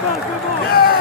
Bergamo! Bergamo!